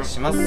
願いします。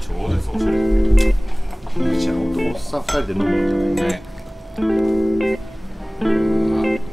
超絶おしゃれじゃあおっさん二人で飲むんじゃないあ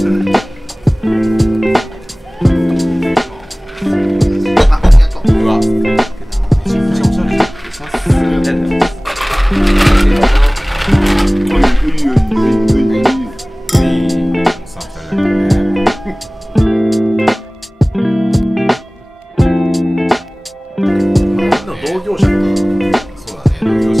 そうだね、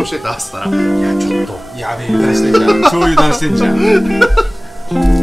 粧してた?」っつったら「いやちょっとやべえ油断してんじゃん。超油断してんじゃん。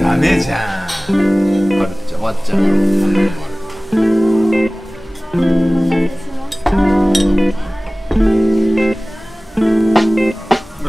ダメじゃん。あるっちゃわっちゃう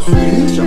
すげえじゃん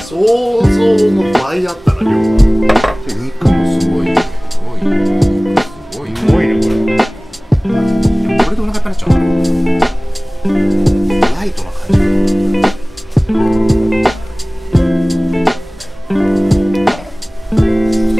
想像の倍あったな量がで肉もすごいすごい。すごい。すごいね、これ。これでお腹いっぱいになっちゃうライトな感じ。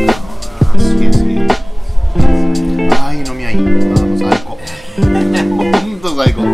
あーすげえすげえああいう飲み屋いいあーもう最高。ほんと最高。も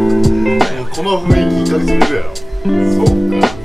うこの雰囲気1ヶ月ぶりぐらいやろそうか。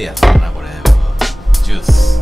いやつだなこれ。ジュース。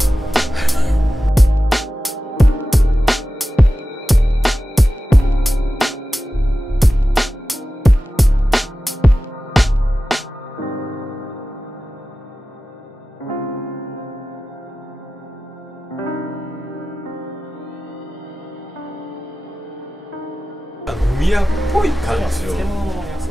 飲屋っぽい感じを。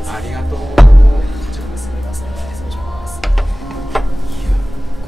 ありがとう。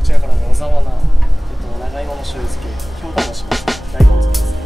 ちらからの野沢菜、えっと、長芋の塩漬け京都のします。大根漬けです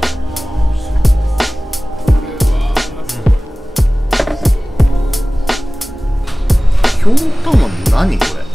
ひょうたんは何これ？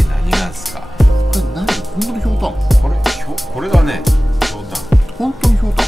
え何がですか？これ何？本当にひょうたんこれひょこれだね。ひょうたん本当にひょうたん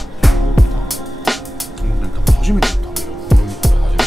初めて食べるこれ初め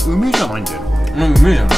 て。梅じゃないんだようん梅じゃない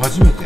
初めて。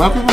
Welcome